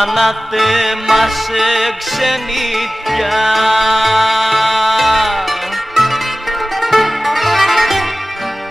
ανάθεμα σε ξενιτιά.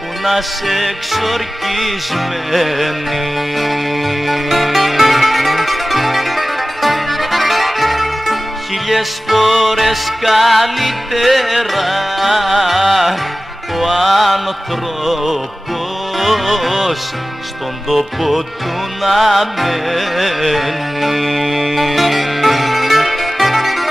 Που να σε εξορκισμένη. Χίλιες φορές καλύτερα ο άνθρωπος στον τόπο του να μένει.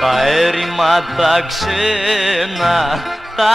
Τα έρημα τα ξένα, τα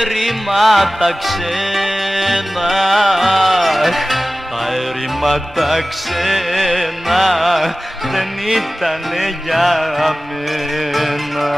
έρημα τα ξένα, τα έρημα τα ξένα δεν ήτανε για μένα.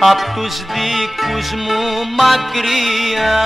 Απ' τους δικούς μου μακριά.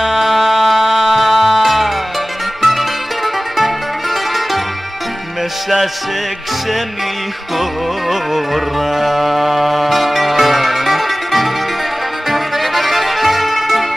Μέσα σε ξένη χώρα.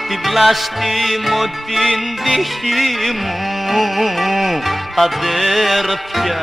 Την πλάστη μου την τύχη μου αδέρφια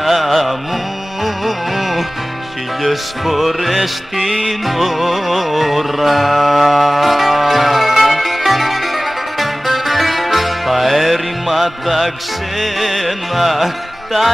μου χίλιες φορές την ώρα. Τα έρημα τα ξένα, τα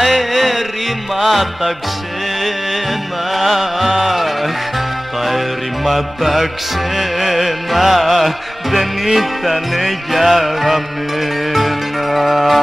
έρημα τα ξένα, τα έρημα τα ξένα δεν ήτανε για μένα.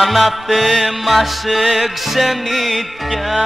Ανάθεμα σε ξενιτιά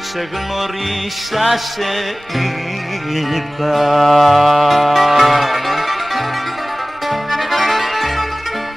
σε γνωρίσα, σε είδα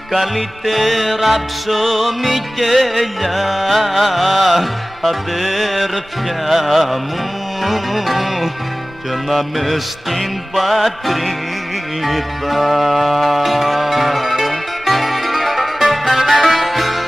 καλύτερα ψωμί και ελιά αδέρφια μου και να μες στην πατρίδα.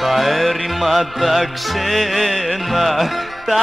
Τα έρημα τα ξένα, τα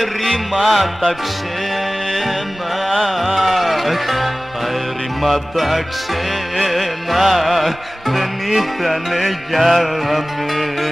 έρημα τα ξένα, τα έρημα τα ξένα δεν ήτανε για μένα.